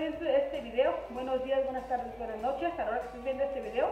viendo este video, buenos días, buenas tardes, buenas noches, a la hora que estés viendo este video.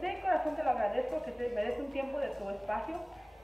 De corazón te lo agradezco, que te merece un tiempo de tu espacio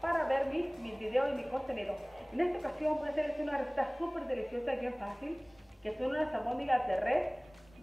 para ver mis, mis videos y mi contenido. En esta ocasión voy a hacerles una receta súper deliciosa y bien fácil que son unas albóndigas de res.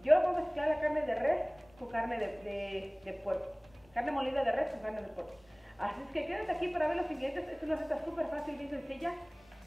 Yo voy a mezclar la carne de res con carne de, de, de, puerco. Carne molida de res con carne de puerco. Así es que quédate aquí para ver los ingredientes. Es una receta súper fácil, bien sencilla.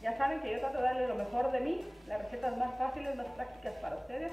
Ya saben que yo trato de darle lo mejor de mí, las recetas más fáciles, más prácticas para ustedes.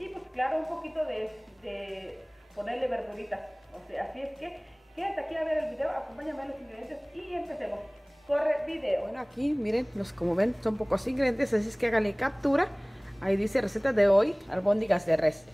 Y pues claro, un poquito de, de ponerle verduritas. O sea, así es que quédate aquí a ver el video, acompáñame a los ingredientes y empecemos. Corre video. Bueno, aquí miren, los, como ven, son pocos ingredientes, así es que háganle captura. Ahí dice receta de hoy, albóndigas de res.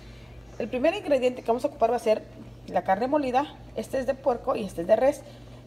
El primer ingrediente que vamos a ocupar va a ser la carne molida. Este es de puerco y este es de res.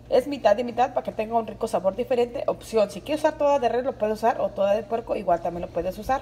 Es mitad y mitad para que tenga un rico sabor diferente. Opción, si quieres usar toda de res lo puedes usar o toda de puerco igual también lo puedes usar.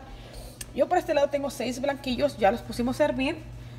Yo por este lado tengo seis blanquillos, ya los pusimos a hervir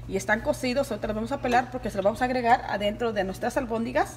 y están cocidos. Ahorita los vamos a pelar porque se los vamos a agregar adentro de nuestras albóndigas.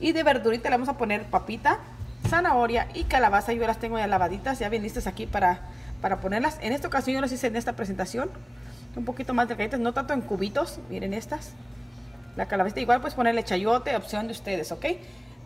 Y de verdurita le vamos a poner papita, zanahoria y calabaza. Yo las tengo ya lavaditas, ya bien listas aquí para para ponerlas. En esta ocasión yo las hice en esta presentación. Un poquito más delgaditas, no tanto en cubitos. Miren estas. La calabaza igual puedes ponerle chayote, opción de ustedes, ¿ok?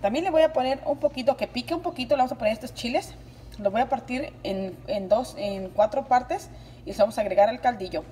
También le voy a poner un poquito, que pique un poquito, le vamos a poner estos chiles. Los voy a partir en, en dos, en cuatro partes y vamos a agregar al caldillo.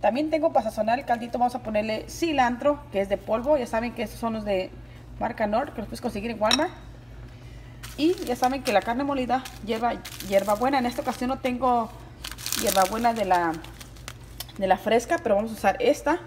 También tengo para sazonar el caldito, vamos a ponerle cilantro, que es de polvo. Ya saben que estos son los de marca Nord, que los puedes conseguir en Walmart. Y ya saben que la carne molida lleva hierbabuena. En esta ocasión no tengo hierbabuena de la, de la fresca, pero vamos a usar esta,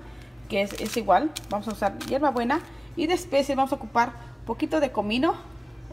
que es, es igual. Vamos a usar hierbabuena. Y de especies vamos a ocupar un poquito de comino,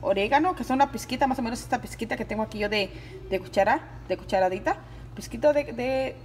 orégano, que son una pizquita, más o menos esta pizquita que tengo aquí yo de, de cuchara, de cucharadita. Pizquito de, de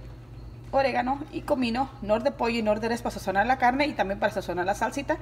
orégano y comino, nor de pollo y nor de res para sazonar la carne y también para sazonar la salsita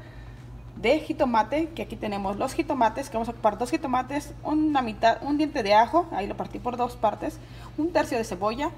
de jitomate, que aquí tenemos los jitomates, que vamos a ocupar dos jitomates, una mitad, un diente de ajo, ahí lo partí por dos partes, un tercio de cebolla.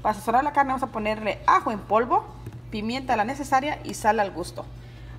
Para sazonar la carne vamos a ponerle ajo en polvo, pimienta la necesaria y sal al gusto.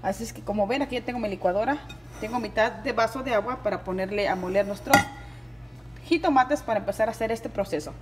Así es que como ven aquí ya tengo mi licuadora, tengo mitad de vaso de agua para ponerle a moler nuestros jitomates para empezar a hacer este proceso.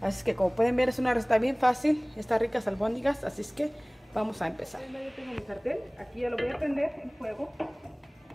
Así es que como pueden ver es una receta bien fácil, está ricas albóndigas, así es que vamos a empezar. Tengo mi sartén, aquí ya lo voy a prender en fuego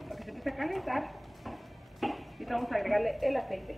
para que se empiece a calentar y vamos a agregarle el aceite.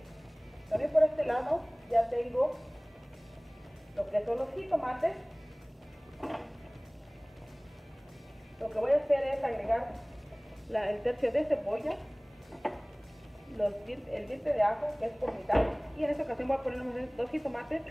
También por este lado ya tengo lo que son los jitomates. Lo que voy a hacer es agregar el tercio de cebolla, el diente de ajo que es por mitad y en esta ocasión voy a poner dos jitomates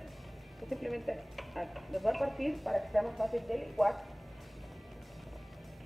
que simplemente los voy a partir para que sea más fácil de licuar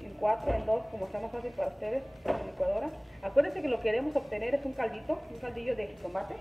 en cuatro, en dos, como sea más fácil para ustedes, con la licuadora. Acuérdense que lo que queremos obtener es un caldito, un caldillo de jitomate.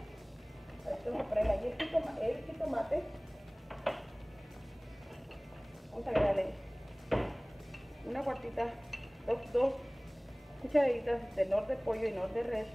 Vamos a ponerle ahí el jitomate. Vamos a agregarle una cuartita, dos, dos cucharaditas de nor de pollo y nor de res.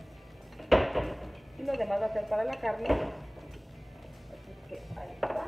Y lo demás va a ser para la carne. Así que ahí está.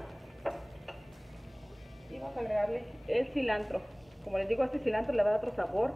Y vamos a agregarle el cilantro. Como les digo, este cilantro le va a dar otro sabor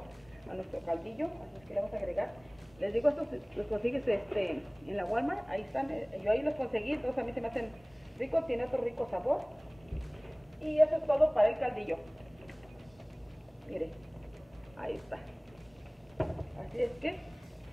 a nuestro caldillo, así es que le vamos a agregar. Les digo, estos los consigues este, en la Walmart, ahí están, eh, yo ahí los conseguí, entonces a mí se me hacen ricos, tiene otro rico sabor. Y eso es todo para el caldillo. Miren, ahí está. Así es que,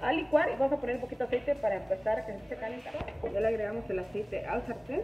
al licuar, vamos a poner un poquito de aceite para empezar a que se calentando. Ya le agregamos el aceite al sartén.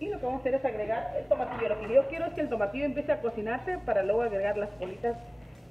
Y lo que vamos a hacer es agregar el tomatillo. Lo que yo quiero es que el tomatillo empiece a cocinarse para luego agregar las bolitas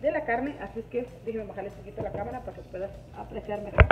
de la carne. Así es que déjenme bajarle un poquito la cámara para que puedas apreciar mejor.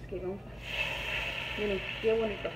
Es que vamos a... Miren, qué bonito.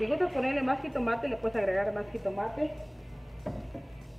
Si gustas ponerle más jitomate, le puedes agregar más jitomate.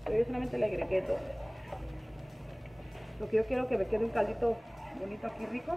Pero yo solamente le agregué dos. Lo que yo quiero que me quede un caldito bonito aquí rico.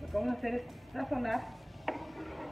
Lo que vamos a hacer es sazonar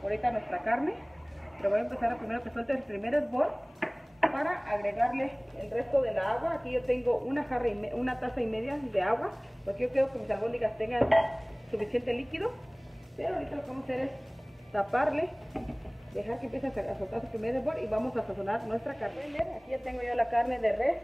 ahorita nuestra carne. Pero voy a empezar a primero que suelte el primer esbor para agregarle el resto de la agua. Aquí yo tengo una jarra una taza y media de agua, porque yo quiero que mis albóndigas tengan suficiente líquido. Pero ahorita lo que vamos a hacer es taparle, dejar que empiece a soltar su primer hervor y vamos a sazonar nuestra carne. Aquí ya tengo yo la carne de res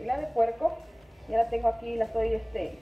y la de puerco. Ya la tengo aquí, la estoy este,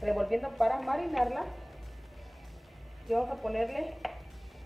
revolviendo para marinarla. Y vamos a ponerle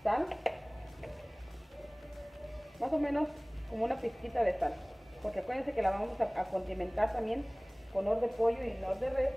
sal, más o menos como una pizquita de sal, porque acuérdense que la vamos a, condimentar también con hor de pollo y nor de res.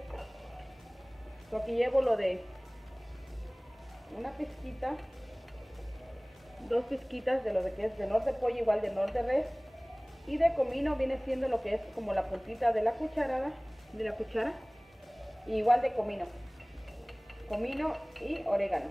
Yo aquí llevo lo de una pizquita, dos pizquitas de lo que es de nor de pollo igual de nor de res y de comino viene siendo lo que es como la puntita de la cucharada, de la cuchara, igual de comino, comino y orégano.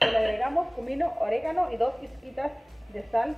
Le agregamos comino, orégano y dos pizquitas de sal,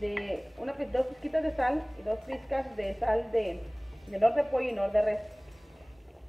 de una dos pizquitas de sal y dos pizcas de sal de, de nor de pollo y nor de res.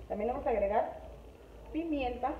También vamos a agregar pimienta.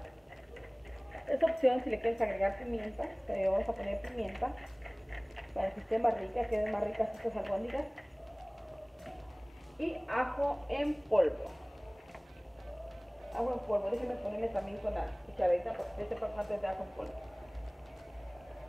Es opción si le quieres agregar pimienta, pero vamos a poner pimienta para que esté más rica, queden más ricas estas albóndigas. Y ajo en polvo. Ajo en polvo, déjenme ponerle también con la cucharadita para que sepa cuánto es de ajo en polvo.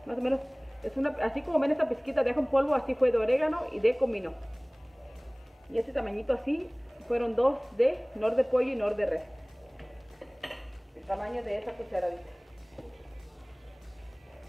Más o menos, es una, así como ven esta pizquita de ajo en polvo, así fue de orégano y de comino. Y este tamañito así fueron dos de nor de pollo y nor de res. El tamaño de esa cucharadita.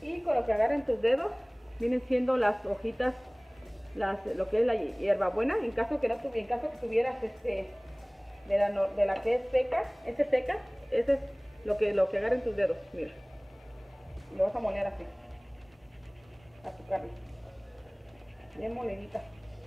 Y con lo que agarren tus dedos, vienen siendo las hojitas, las, lo que es la hierbabuena, en caso que no en caso que tuvieras este de la, de la que es seca, ese seca, ese es lo que lo que agarren tus dedos, mira. Lo vas a moler así. A tu carne. Bien molidita.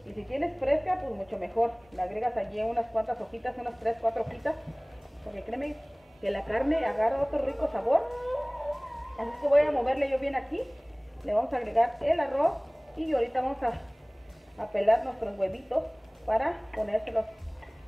Y si tienes fresca, pues mucho mejor. Le agregas allí unas cuantas hojitas, unas 3, 4 hojitas. Porque créeme que la carne agarra otro rico sabor. Así que voy a moverle yo bien aquí le vamos a agregar el arroz y ahorita vamos a, pelar nuestros huevitos para ponérselos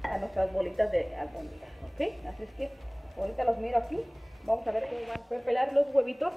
a nuestras bolitas de albóndiga, ¿ok? Así es que ahorita los miro aquí, vamos a ver cómo van. Voy a pelar los huevitos,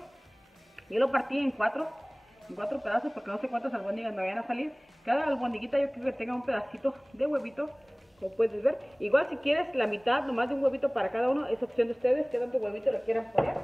yo lo partí en cuatro, en cuatro pedazos porque no sé cuántas albóndigas me vayan a salir. Cada albondiguita yo quiero que tenga un pedacito de huevito, como puedes ver. Igual si quieres la mitad, nomás de un huevito para cada uno, es opción de ustedes, que tanto huevito lo quieran poner.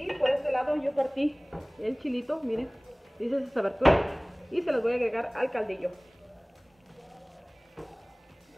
Y por este lado yo partí el chilito, miren, dice esas aberturas. Y se las voy a agregar al caldillo.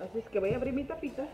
Así es que voy a abrir mi tapita.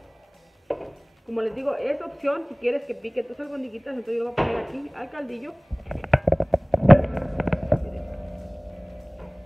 Como les digo, es opción si quieres que pique tus albondiguitas, entonces yo lo voy a poner aquí al caldillo.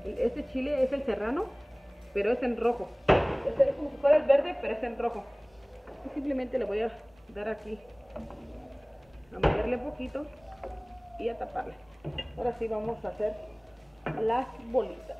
Este chile es el serrano, pero es en rojo. Este es como si fuera el verde, pero es en rojo. Simplemente le voy a dar aquí, a moverle poquito y a taparle. Ahora sí vamos a hacer las bolitas.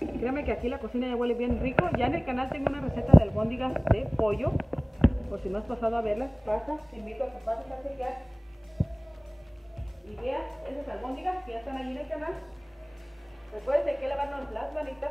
Créanme que aquí la cocina ya huele bien rico. Ya en el canal tengo una receta de albóndigas de pollo. Por si no has pasado a verlas, pasa. Te invito a que pases a chequear y veas esas albóndigas que ya están ahí en el canal. Recuerden que lavarnos las manitas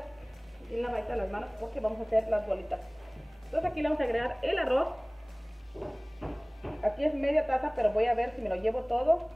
y la las manos porque vamos a hacer las bolitas. Entonces aquí le vamos a agregar el arroz. Aquí es media taza, pero voy a ver si me lo llevo todo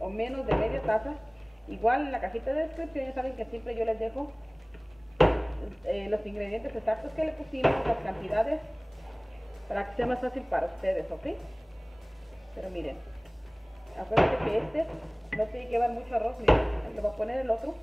o menos de media taza. Igual en la cajita de descripción ya saben que siempre yo les dejo eh, los ingredientes exactos que le pusimos, las cantidades, para que sea más fácil para ustedes, ¿ok? Pero miren, acuérdense que este no tiene que llevar mucho arroz, miren, le voy a poner el otro.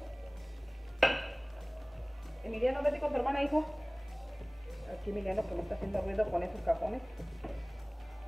Emiliano, vete con tu hermana, hijo. Aquí Emiliano que me está haciendo ruido con esos cajones.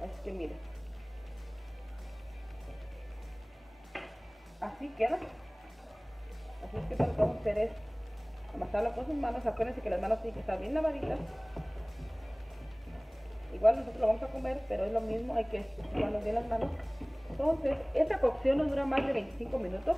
Así que miren. Así queda. Así es que lo que vamos a hacer es amasarlo con sus manos. Acuérdense que las manos tienen que estar bien lavaditas. Igual nosotros lo vamos a comer, pero es lo mismo, hay que lavarnos bien las manos. Entonces, esta cocción no dura más de 25 minutos.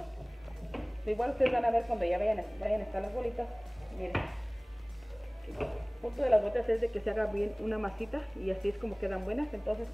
igual ustedes van a ver cuando ya vayan, vayan a estar las bolitas. Miren. El punto de las botas es de que se haga bien una masita y así es como quedan buenas. Entonces,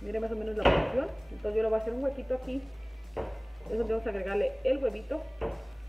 miren más o menos la porción. Entonces yo le voy a hacer un huequito aquí. Es donde vamos a agregarle el huevito.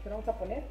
Que vamos a poner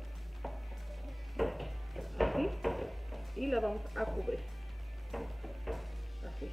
así y lo vamos a cubrir. Así.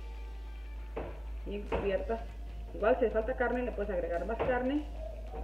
Bien cubierta. Igual si le falta carne le puedes agregar más carne.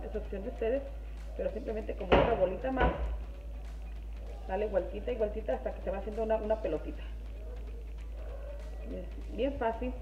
Es opción de ustedes. Pero simplemente como una bolita más dale vueltita y hasta que se va haciendo una, una pelotita bien fácil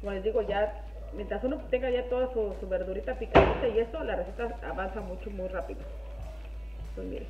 como les digo ya mientras uno tenga ya toda su, su verdurita picadita y esto, la receta avanza mucho, muy rápido. Pues miren,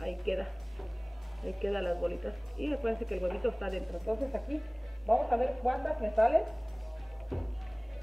ahí queda. Ahí quedan las bolitas. Y acuérdense que el huevito está dentro. Entonces aquí vamos a ver cuántas me salen.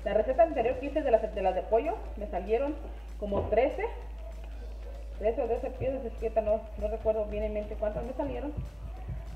La receta anterior que hice de las de, las de pollo me salieron como 13. 13 o 12 piezas, es que no, no recuerdo bien en mente cuántas me salieron.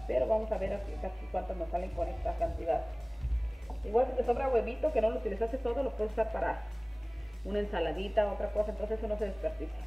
Pero vamos a ver casi cuántas nos salen con esta cantidad. Igual si te sobra huevito, que no lo utilizaste todo, lo puedes usar para una ensaladita, otra cosa, entonces eso no se desperdicia.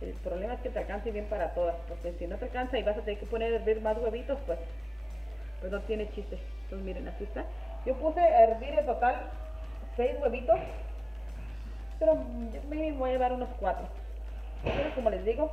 El problema es que te alcance bien para todas, porque si no te alcanza y vas a tener que poner a hervir más huevitos, pues, pues no tiene chiste. Entonces miren, aquí está. Yo puse a hervir en total 6 huevitos, pero me voy a llevar unos 4. Pero como les digo,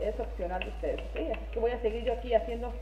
es opcional de ustedes, ¿sí? Así que voy a seguir yo aquí haciendo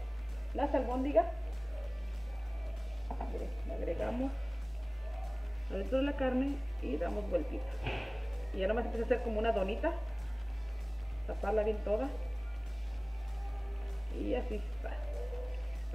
las albóndigas. Le agregamos adentro de la carne y damos vueltita. Y ya nomás empieza a hacer como una donita taparla bien toda y así está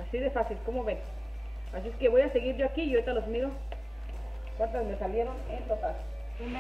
así de fácil como ven así es que voy a seguir yo aquí y ahorita los miro cuántas me salieron en total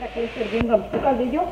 aquí caldillo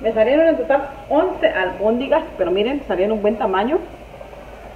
me salieron en total 11 albóndigas pero miren salieron un buen tamaño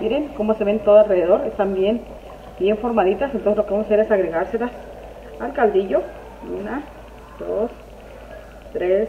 miren cómo se ven todo alrededor están bien bien formaditas entonces lo que vamos a hacer es agregárselas al caldillo una dos tres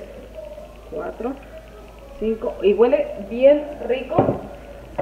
4, 5 y huele bien rico.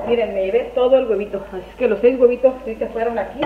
Miren, me llevé todo el huevito, así que los 6 huevitos sí se fueron aquí.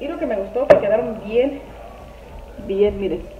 Y lo que me gustó que quedaron bien, bien, miren.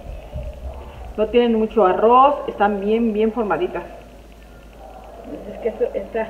No tienen mucho arroz, están bien, bien formaditas. Es que esto, esta,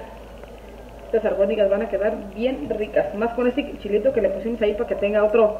estas arbónicas van a quedar bien ricas. Más con ese chilito que le pusimos ahí para que tenga otro,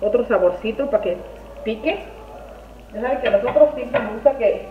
otro saborcito, para que pique. Ya saben que a nosotros siempre nos gusta que,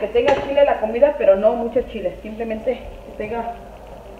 que tenga chile la comida, pero no mucho chile, simplemente que tenga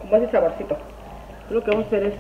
como ese saborcito. Lo que vamos a hacer es,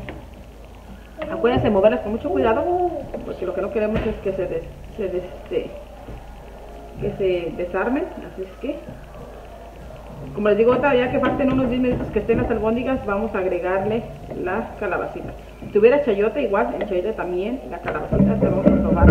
acuérdense de moverlas con mucho cuidado, porque lo que no queremos es que se, se este, que se desarmen, así es que, como les digo, ya que falten unos 10 minutos que estén las albóndigas, vamos a agregarle las calabacitas. Si tuviera chayote, igual, el chayote también, la calabacita se vamos a probar.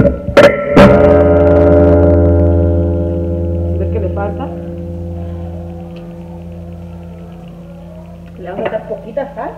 Le vamos a dar poquita sal.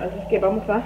Así es que vamos a,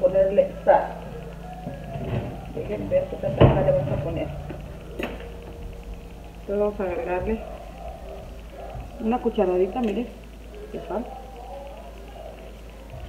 ponerle sal. Dejen ver qué sal le vamos a poner. Vamos a agregarle una cucharadita, miren, de sal.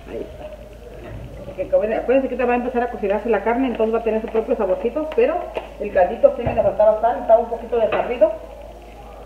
Ahí está. Acuérdense que te va a empezar a cocinarse la carne, entonces va a tener su propio saborcito, pero el caldito sí me le faltaba sal, estaba un poquito desarrido,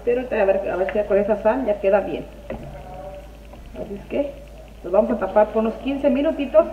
pero a ver, a ver si con esa sal ya queda bien. Así es que nos vamos a tapar por unos 15 minutitos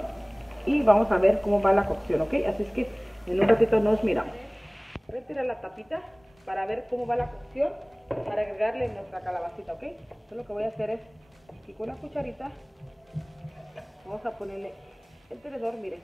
y vamos a ver cómo va la cocción, ¿ok? Así es que en un ratito nos miramos. Retira la tapita para ver cómo va la cocción, para agregarle nuestra calabacita, ¿ok? Entonces lo que voy a hacer es, aquí con una cucharita, vamos a ponerle el tenedor, miren,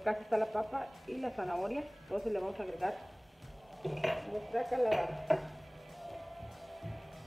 acá está la papa y la zanahoria, entonces le vamos a agregar nuestra calabaza.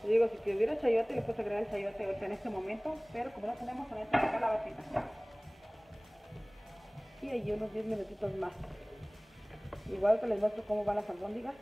digo, si tuviera chayote, le puedes agregar el chayote ahorita en este momento, pero como no tenemos, solamente la calabacita. Y ahí unos 10 minutitos más. Igual que les muestro cómo van las albóndigas.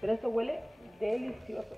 Pero esto huele delicioso.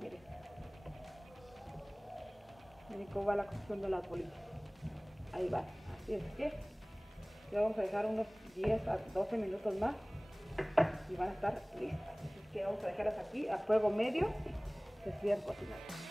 Miren. Miren cómo va la cocción de las bolitas. Ahí va. Así es que ya vamos a dejar unos 10 a 12 minutos más y van a estar listas. Así que vamos a dejarlas aquí a fuego medio que sigan cocinando.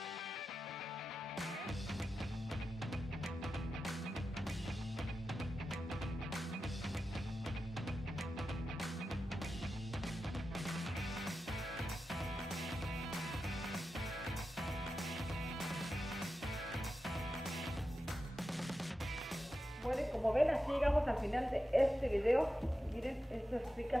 Como ven, así llegamos al final de este video. Miren estas ricas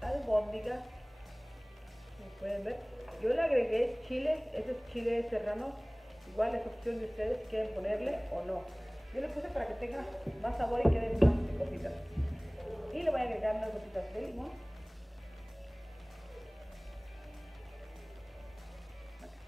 albóndigas. Como pueden ver. Yo le agregué chile, ese es chile serrano. Igual es opción de ustedes quieren ponerle o no. Yo le puse para que tenga más sabor y queden más cositas. Y le voy a agregar unas gotitas de limón.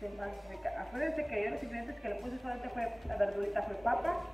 Rica. Acuérdense que yo los ingredientes que le puse solamente fue la verdurita, fue papa,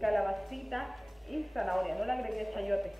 calabacita y zanahoria. No le agregué chayote.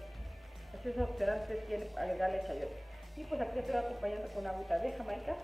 Eso es opcional si quieren agregarle chayote. Y pues aquí estoy acompañando con una agüita de jamaica.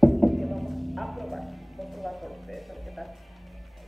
Que vamos a probar. Voy a probar con ustedes a ver qué tal.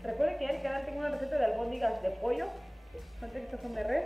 Recuerden que en el canal tengo una receta de albóndigas de pollo. Son estas son de res.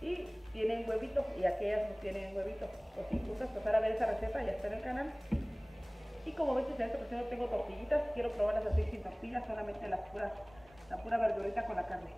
Y tienen huevito. Y aquellas no tienen huevito. O si gustas pasar a ver esa receta, ya está en el canal. Y como ves, en esta ocasión no tengo tortillitas. Quiero probarlas así sin tortillas, solamente las puras, la pura verdurita con la carne.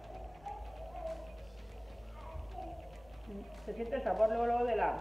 Se siente el sabor luego, luego de la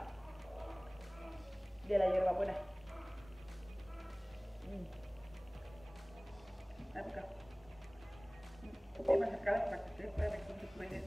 de la hierbabuena. Mm. A sacarla para que ustedes puedan ver cómo se puede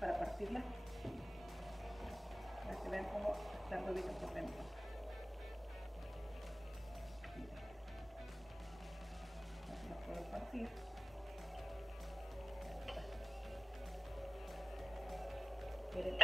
para partirla. Para que vean cómo están huevitos por dentro. Partir. Miren,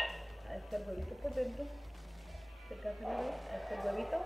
ahí está el huevito por dentro. Se alcanza a ver, el huevito.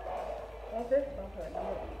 Entonces, vamos a ver la huevita.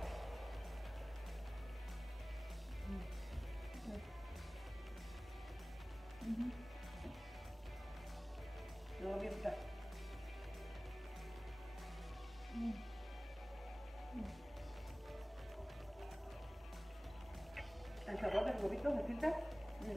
Huevito se siente mm,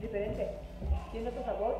diferente. Tiene otro sabor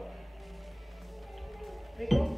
rico.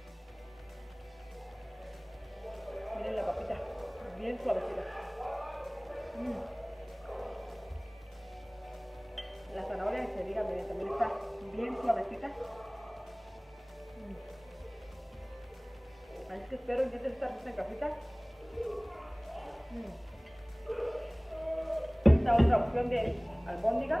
Otra opción de albóndiga.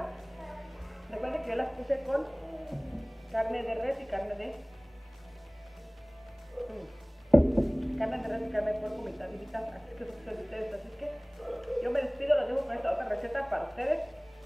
Recuerden que yo las puse con carne de res y carne de mm, carne de res y carne de puerco mitad y mitad. Así que opción de ustedes. Así que yo me despido, los dejo con esta otra receta para ustedes.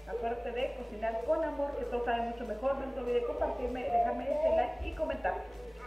Acuérdate de cocinar con amor, que todo sabe mucho mejor. No se olvide compartirme, dejarme ese like y comentar.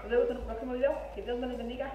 Nos vemos en un próximo video. Que Dios me los bendiga.